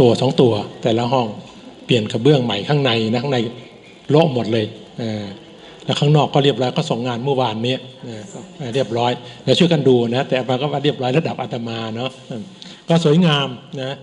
ตัวสองตัว แต่ละห้องเปลี่ยนกระเบื้องใหม่ข้างในนะข้างในโละหมดเลยแล้วข้างนอกก็เรียบร้อยก็ส่งงานเมื่อวานนี้เรียบร้อยเดี๋ยวช่วยกันดูนะแต่มาก็ว่าเรียบร้อยระดับอาตมาเนาะก็สวยงามนะ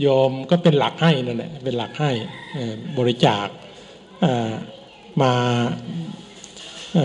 โยมก็เป็นหลักให้นั่นแหละเป็นหลักให้บริจาคมา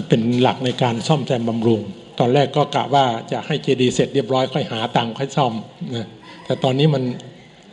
เป็นหลักในการซ่อมแซมบำรุง ตอนแรกก็กะว่าจะให้เจดีย์เสร็จเรียบร้อยค่อยหาตังค์ค่อยซ่อมนะแต่ตอนนี้มัน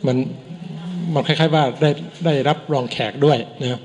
มัน มันคล้าย ๆ ว่าได้ได้รับรองแขกด้วยนะ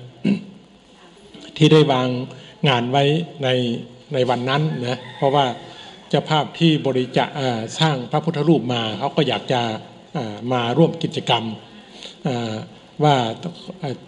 ที่ได้วางงานไว้ในในวันนั้นนะเพราะว่าเจ้าภาพที่บริจาคสร้างพระพุทธรูปมาเขาก็อยากจะมาร่วมกิจกรรมว่า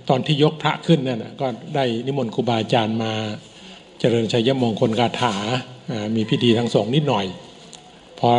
ตอนที่ยกพระขึ้นนั่นก็ได้นิมนต์ครูบาอาจารย์มาเจริญชัยมงคลคาถามีพิธีทางสงฆ์นิดหน่อย พอ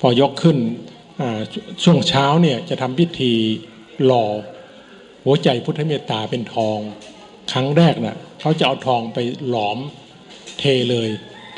พอยกขึ้นช่วงเช้าเนี่ยจะทำพิธี หล่อหัวใจพุทธเมตตาเป็นทอง ครั้งแรกน่ะเขาจะเอาทองไปหลอมเทเลย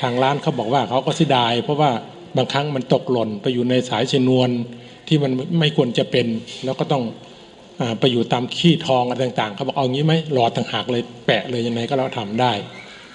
ทางร้านเขาบอกว่าเขาก็เสียดาย เพราะว่าบางครั้งมันตกหล่นไปอยู่ในสายชนวนที่มันไม่ควรจะเป็น แล้วก็ต้องอไปอยู่ตามขี้ทองอะไรต่างๆเขาบอกเอางี้ไหมหลอดต่างหากเลยแปะเลยยังไงก็เราทำได้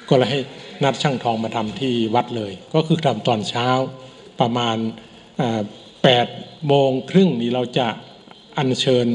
ก็เลยให้นัดช่างทองมาทำที่วัดเลย ก็คือทำตอนเช้าประมาณแปดโมงครึ่งนี้เราจะ อัญเชิญ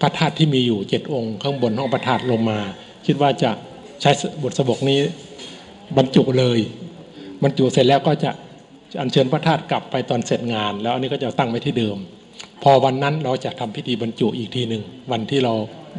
พระธาตุที่มีอยู่เจ็ดองค์ ข้างบนห้องพระธาตุลงมา คิดว่าจะใช้บทสบกนี้บรรจุเลยบรรจุเสร็จแล้วก็จะจะอัญเชิญพระธาตุกลับไปตอนเสร็จงาน แล้วอันนี้ก็จะตั้งไว้ที่เดิม พอวันนั้นเราจะทำพิธีบรรจุอีกทีหนึ่งวันที่เรา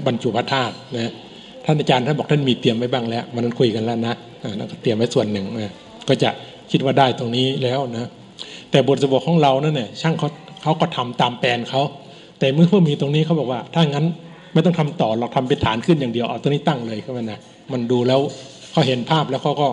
บรรจุพระธาตุนะท่านอาจารย์ท่านบอกท่านมีเตรียมไว้บ้างแล้วมันนั้นคุยกันแล้วนะอ่าแล้วก็เตรียมไว้ส่วนหนึ่งนะก็จะคิดว่าได้ตรงนี้แล้วนะแต่บทสวดของเรานั่นเนี่ยช่างเขาเขาก็ทำตามแปลนเขา แต่เมื่อมีตรงนี้เขาบอกว่า ถ้างั้นไม่ต้องทำต่อเราทำเป็นฐานขึ้นอย่างเดียวเอาตัวนี้ตั้งเลยก็มันนะมันดูแล้วเขาเห็นภาพแล้วเขาก็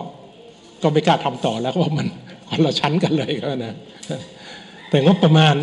ก็ไม่กล้าทำต่อแล้วเพราะมันคนลชั้นกันเลยก็นะแต่งบประมาณ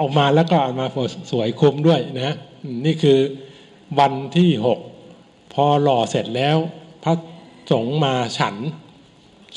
ออกมาแล้วก็เอามาสวยคุ้มด้วยนะนี่คือวันที่หกพอหล่อเสร็จแล้ว พระสงฆ์มาฉัน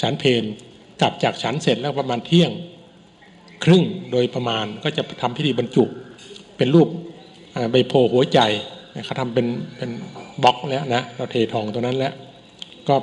ฉันเพนกลับจากฉันเสร็จแล้วประมาณเที่ยง ครึ่งโดยประมาณก็จะทำพิธีบรรจุ เป็นรูปใบโพหัวใจเขาทำเป็นเป็นบล็อกแล้วนะเราเททองตัวนั้นแล้วก็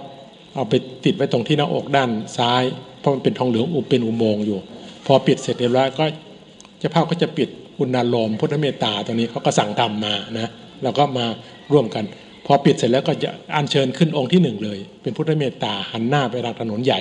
เอาไปติดไว้ตรงที่หน้าอกด้านซ้าย เพราะมันเป็นทองเหลืองอุเป็นอุโมงค์อยู่ พอปิดเสร็จเรียบร้อยก็เจ้าภาพก็จะปิดอุณาโลมพุทธเมตตาตัวนี้เขาก็สั่งทำมานะเราก็มาร่วมกัน พอปิดเสร็จแล้วก็จะอัญเชิญขึ้นองค์ที่หนึ่งเลย เป็นพุทธเมตตาหันหน้าไปทางถนนใหญ่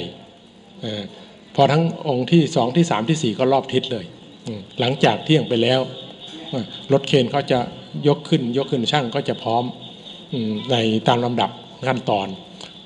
พอทั้งองค์ที่สองที่สามที่สี่ก็รอบทิศเลยหลังจากเที่ยงไปแล้ว รถเคนเขาจะยกขึ้นยกขึ้นช่างก็จะพร้อมในตามลำดับขั้นตอน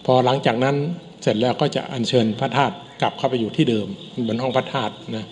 พอหลังจากนั้นเสร็จแล้วก็จะอัญเชิญพระธาตุกลับเข้าไปอยู่ที่เดิมบนห้องพระธาตุนะ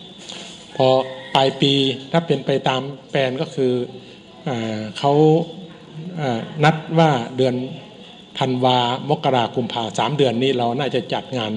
พอปลายปีถ้าเป็นไปตามแปลนก็คืออเขาอ่านัดว่าเดือนธันวามกรากุมภาสามเดือนนี้เราน่าจะจัดงาน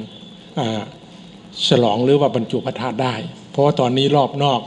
ฉลองหรือว่าบรรจุพระธาตุได้ เพราะว่าตอนนี้รอบนอก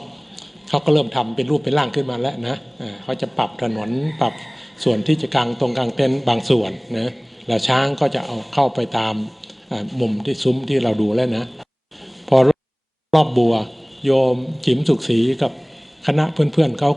เขาก็เริ่มทำเป็นรูปเป็นร่างขึ้นมาแล้วนะเขาจะปรับถนนปรับส่วนที่จะกลางตรงกลางเต็นบางส่วนนะแล้วช้างก็จะเอาเข้าไปตามมุมที่ซุ้มที่เราดูแล้วนะ พอรอบบัวโยมจิ๋มสุขศรีกับคณะเพื่อนๆเขา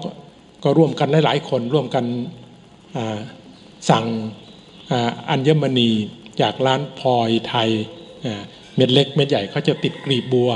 ก็ร่วมกันหลายๆคนร่วมกันสั่งอ,อัญมณีจากร้านพลอยไทยเม็ดเล็กเม็ดใหญ่เขาจะติดกลีบบัว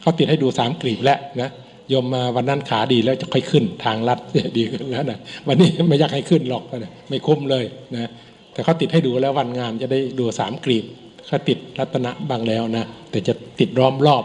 เขาติดให้ดูสามกลีบแล้วนะ โยมมาวันนั้นขาดีแล้วจะค่อยขึ้นทางลัดดีขึ้นแล้วนะวันนี้ไม่อยากให้ขึ้นหรอกนะไม่คุ้มเลยนะแต่เขาติดให้ดูแล้ววันงานจะได้ดูสามกลีบเขาติดรัตนะบางแล้วนะแต่จะติดล้อมรอบ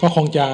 ก็คงจะ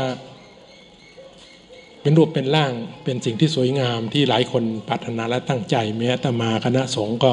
เป็นรูปเป็นร่างเป็นสิ่งที่สวยงามที่หลายคนปรารถนาและตั้งใจแม้ตมาคณะสงฆ์ก็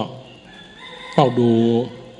เฝ้าดู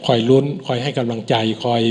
คอยลุ้นคอยให้กำลังใจคอย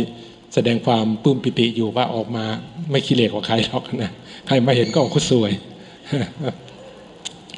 แสดงความปลื้มปิติอยู่ว่าออกมาไม่ขี้เหร่กว่าใครหรอกนะใครมาเห็นก็ออกคุสวย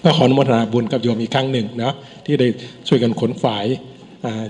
ก็ขออนุโมทนาบุญกับโยมอีกครั้งหนึ่งเนาะที่ได้ช่วยกันขนฝาย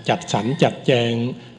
จัดสรรจัดแจง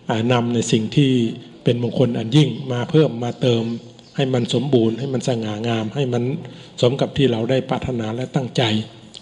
อ่านำในสิ่งที่เป็นมงคลอันยิ่งมาเพิ่มมาเติมให้มันสมบูรณ์ให้มันสง่างาม ให้มันสมกับที่เราได้ปรารถนาและตั้งใจ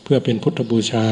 เพื่อเป็นพุทธบูชา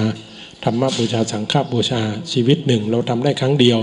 ธรรมบูชาสังฆบูชาชีวิตหนึ่ง เราทำได้ครั้งเดียว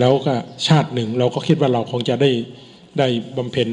แล้วก็ชาติหนึ่งเราก็คิดว่าเราคงจะได้ได้บำเพ็ญ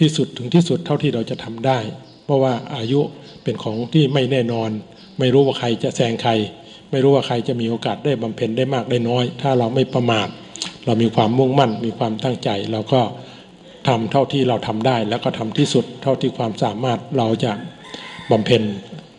ที่สุดถึงที่สุดเท่าที่เราจะทำได้ เพราะว่าอายุเป็นของที่ไม่แน่นอน ไม่รู้ว่าใครจะแซงใคร ไม่รู้ว่าใครจะมีโอกาสได้บำเพ็ญได้มากได้น้อย ถ้าเราไม่ประมาทเรามีความมุ่งมั่น มีความตั้งใจเราก็ทำเท่าที่เราทำได้ แล้วก็ทำที่สุดเท่าที่ความสามารถเราจะบำเพ็ญ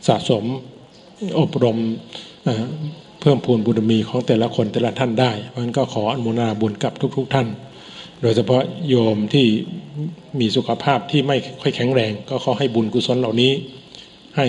สะสมอบรม เพิ่มพูนบุญมีของแต่ละคนแต่ละท่านได้เพราะฉะนั้นก็ขออนุโมทนาบุญกับทุก ๆ ท่าน โดยเฉพาะโยมที่มีสุขภาพที่ไม่ค่อยแข็งแรง ก็ขอให้บุญกุศลเหล่านี้ ให้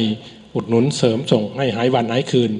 อุดหนุนเสริมส่งให้หายวันหายคืน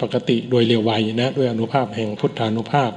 ปกติโดยเร็วไวนะด้วยอนุภาพแห่งพุทธานุภาพ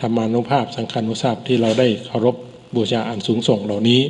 ธรรมานุภาพสังฆานุภาพที่เราได้เคารพบูชาอันสูงส่งเหล่านี้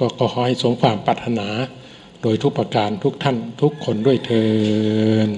ก็ขอให้สมความปรารถนา โดยทุกประการทุกท่านทุกคนด้วยเทิน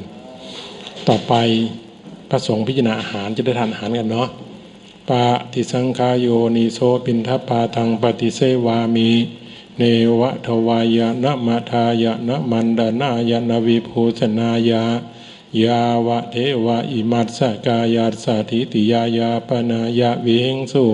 ต่อไปพระสงฆ์พิจารณาอาหารจะได้ทานอาหารกันเนาะปาติสังคาโยนิโสปินทปาทังปฏิเสวามิเนวะทวายะนะมะทายะนะมันดานายะนะวิภูสนายะยาวะเทวะอิมัสสกายาสาธิติยายาปนายะวิหิงสุ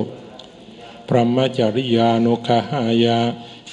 พรหมจริยานุคหายา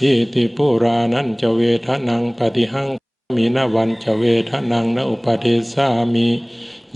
อิติปุรานันจเวทนังปฏิหัง มีนวันจเวทนังนอุปเทสามิ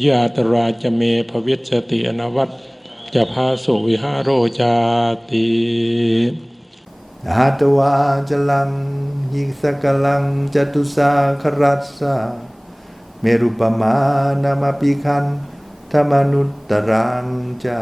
ยาตราจเมภวิสติอนวัตจะพาสุวิหารโรจาติอาตวาจลัง ยิสกลังจตุสาครัสสะเมรุปมานามาปิคันธรรมนุตตรังจา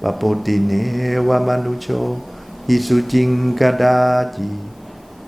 ปโปติเนวมนุโชหิสุจิงกดาจี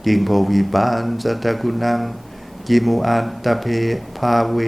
กิงโพวิบานสัตกุนัง กิมุอัตตเพภาเว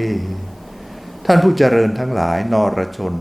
ท่านผู้เจริญทั้งหลายนรชน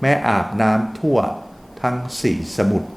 แม้อาบน้ำทั่วทั้งสี่สมุทร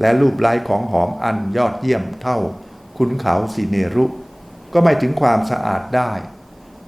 และรูปไล้ของหอมอันยอดเยี่ยมเท่าคุณเขาสีเนรุ ก็ไม่ถึงความสะอาดได้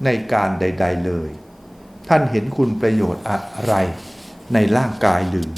ในการใด ๆเลย ท่านเห็นคุณประโยชน์อะไรในร่างกายหรือ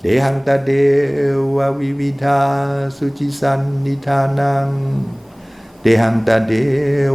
เดหังตาเดววิวิธาสุจิสันนิธานัง เดหังตาเด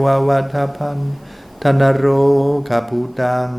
ววัฏพันธนโรคาภูตัง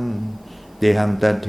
เดหังตาเท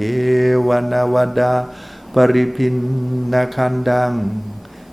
วนาวดา ปริพินนาคันดัง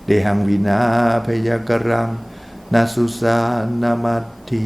เดหังวินาพยากรังนาสุสานามัตที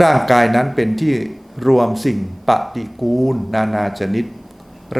ร่างกายนั้นเป็นที่รวมสิ่งปฏิกูล นานาชนิด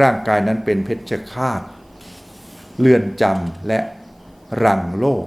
ร่างกายนั้นเป็นเพชฌฆาตเลื่อนจำและรังโลก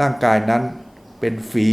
ร่างกายนั้น เป็นฝี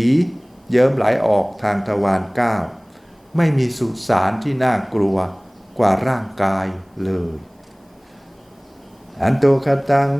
เยิ้มไหลออกทางทวารก้าวไม่มีสุสานที่น่ากลัวกว่าร่างกายเลย อันโตคตัง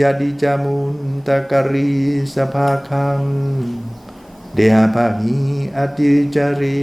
ยาดิจามุนตะกรีสภาคัง เดหาภาหิอติจารี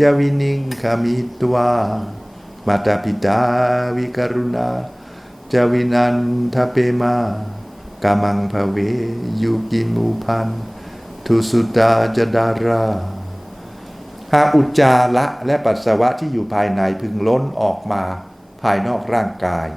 ยาวินิงคามิตวามาตาปิตาวิกรุณาจวินันทเปมา กามังภเวยุกิมูพัน ทุสุตาจดารา หากอุจจาระและปัสสาวะที่อยู่ภายในพึงล้นออกมาภายนอกร่างกาย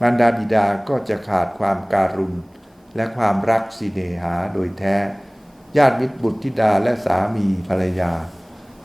มารดาบิดาก็จะขาดความการุณ และความรักสิเนหาโดยแท้ ญาติมิตรบุตรธิดาและสามีภรรยา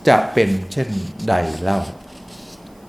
จะเป็นเช่นใดเล่า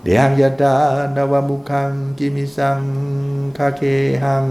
เดียงยดานวมุคังกิมิสังคาเคหัง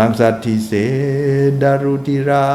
มังสัตทิเสดารุติรา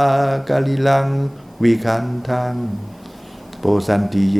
กาลิลัง วิคันทัง โปสันติเย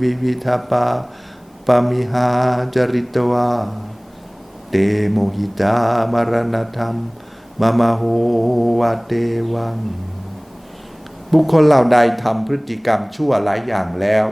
วิวิทาปาปามิหาจริตวา เตโมหิตามรณธรรมมามาโหวาเตวัง บุคคลเหล่าใดทำพฤติกรรมชั่วหลายอย่างแล้ว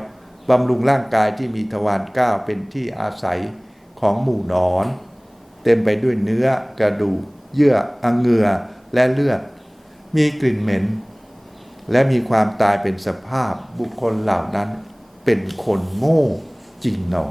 บำรุงร่างกายที่มีทวารเก้าเป็นที่อาศัยของหมู่นอน เต็มไปด้วยเนื้อกระดูก เยื่ออังเหงือและเลือด มีกลิ่นเหม็น และมีความตายเป็นสภาพบุคคลเหล่านั้นเป็นคนโง่จริงหนอ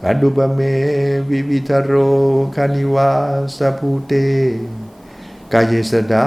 ปัดุบเมวิวิทโรคานิวาสภูเตกายสดา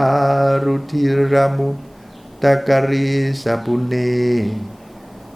รุธิรามุตตะกรีสปุเน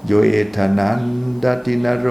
โยเอทานันดตินโร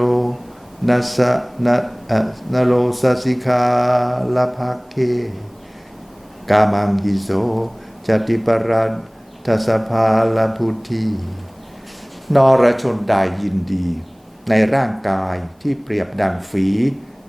นัสะนะอะ นโรสสิกาลภาเคกามังหิโสจติปรันทสภาลพุทธีนรชนใดยินดี ในร่างกายที่เปรียบดังฝี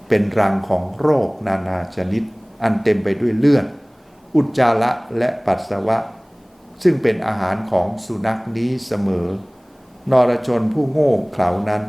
เป็นรังของโรคนานาชนิด อันเต็มไปด้วยเลือด อุจจาระและปัสสาวะ ซึ่งเป็นอาหารของสุนัขนี้เสมอ นรชนผู้โง่เขลานั้น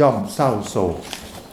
ย่อมเศร้าโศก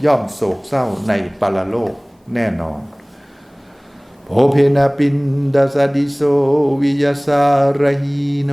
ย่อมโศกเศร้าในปรโลกแน่นอนโพเพนาปินดาสดิโสวิยาสารหีโน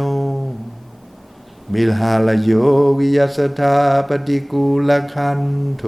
มิลหาลโยวิยาสธาปฏิกูลคันโท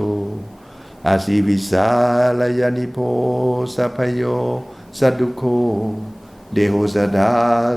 อาศิวิสาลยานิโพสัพโยสัดุโค เดโหสดา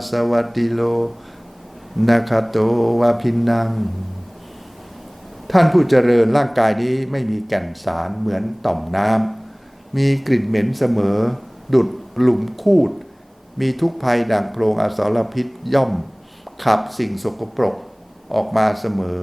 สวัตติโลนาคาโตวาพินัง ท่านผู้เจริญร่างกายนี้ไม่มีแก่นสารเหมือนต่อมน้ำมีกลิ่นเหม็นเสมอ ดุดหลุมคูด มีทุกภัยดังโพรงอสรพิษย่อม ขับสิ่งสกปรกออกมาเสมอ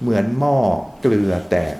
เหมือนหม้อเกลือแตก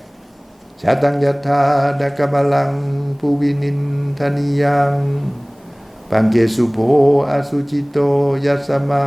ชาตังยธาดกบาลังภูวินินทนิยังปังเกสุโภอสุจิโตยัสสมา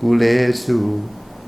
กุเลสุ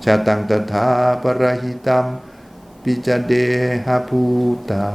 ชาตังตถาปรหิตัม ปิจเดหาภูตา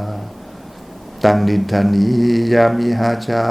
ตังนินทานียามิหาชา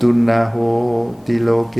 ตุนาโหติโลเก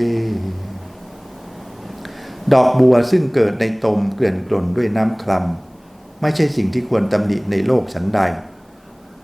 ดอกบัวซึ่งเกิดในตมเกลื่อนกล่นด้วยน้ำคลำไม่ใช่สิ่งที่ควรตำหนิในโลกฉันใด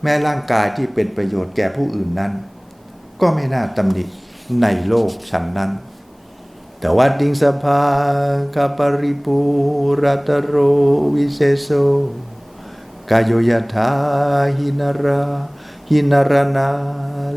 แม้ร่างกายที่เป็นประโยชน์แก่ผู้อื่นนั้น ก็ไม่น่าตำหนิในโลกฉันนั้น ตวัดดิงสภาคาปริปูรัตโรวิเศโสกายโยยธาหินาราหินารนา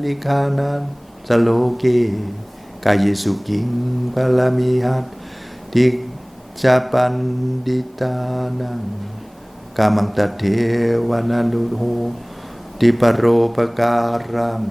ลิคานันสโลเกกายสุกิงพลามิหัตติจาปันดิตานังกามังตเทวนานุโหติปโรปการัง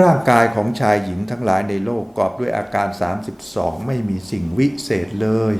ร่างกายของชายหญิงทั้งหลายในโลกกอบด้วยอาการ 32 ไม่มีสิ่งวิเศษเลย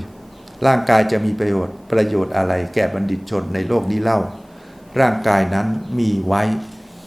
ร่างกายจะมีประโยชน์ประโยชน์อะไรแก่บัณฑิตชนในโลกนี้เล่า ร่างกายนั้นมีไว้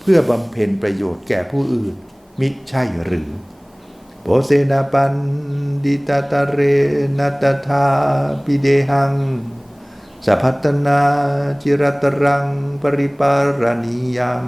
เพื่อบำเพ็ญประโยชน์แก่ผู้อื่น มิใช่หรือโปเซนาปันดิตาตาเรนัตถาปิเดหังสัพพัตนาจิรัตรัง ปริปารณียัง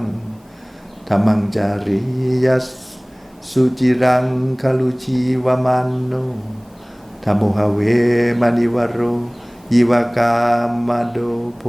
ธรรมังจาริยัสสุจิรังคาลุชีวมันโนธรรมหเวมณิวโรยิวากามาโดโพ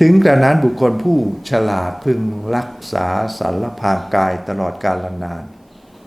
ถึงกระนั้นบุคคลผู้ฉลาดพึงรักษาสารพางกายตลอดกาลนาน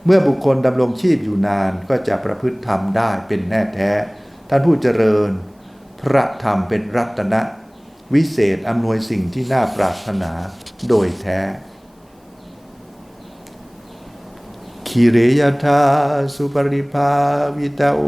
เมื่อบุคคลดำรงชีพอยู่นานก็จะประพฤติธรรมได้เป็นแน่แท้ ท่านผู้เจริญ พระธรรมเป็นรัตนะ วิเศษอำนวยสิ่งที่น่าปรารถนาโดยแท้คิเรยธาสุปริภาวิตาโอ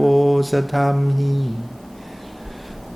สธรรมหิ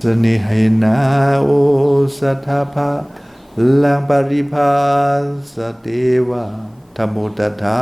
สเนหนาโอสทาภาลังปริภาสเตวะธรรมโมตถา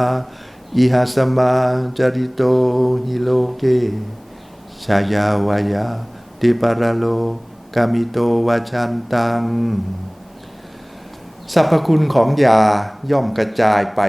อิหาสมาจริโตหิโลเกชายาวายาติปารโลก กามิโตวาชันตัง สรรพคุณของยาย่อมกระจายไป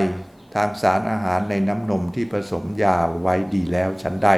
ทางสารอาหารในน้ำนมที่ผสมยาไว้ดีแล้วฉันใด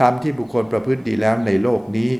ธรรมที่บุคคลประพฤติดีแล้วในโลกนี้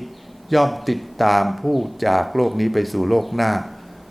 ย่อมติดตามผู้จากโลกนี้ไปสู่โลกหน้า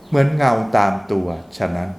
เหมือนเงาตามตัวฉะนั้น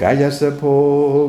กายสโพ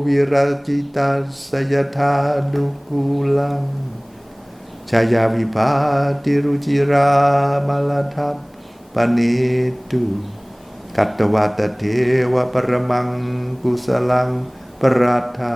วิรจิตาสยธาดุกูลัง ชายาวิภาติรุจิรามาลทัพปณิตุกัตตวัตเทวปรมังกุสลังปราธา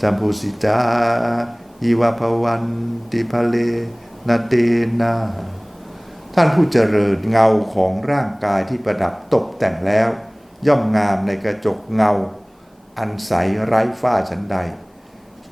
สัมภูสิตาอิวภวันติภเลนาเตนาท่านผู้เจริญเงาของร่างกายที่ประดับตกแต่งแล้ว ย่อมงามในกระจกเงา อันใสไร้ฝ้าฉันใด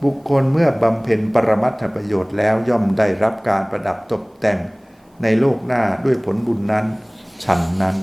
บุคคลเมื่อบำเพ็ญปรมัตถประโยชน์แล้วย่อมได้รับการประดับตกแต่งในโลกหน้าด้วยผลบุญนั้น ฉันนั้น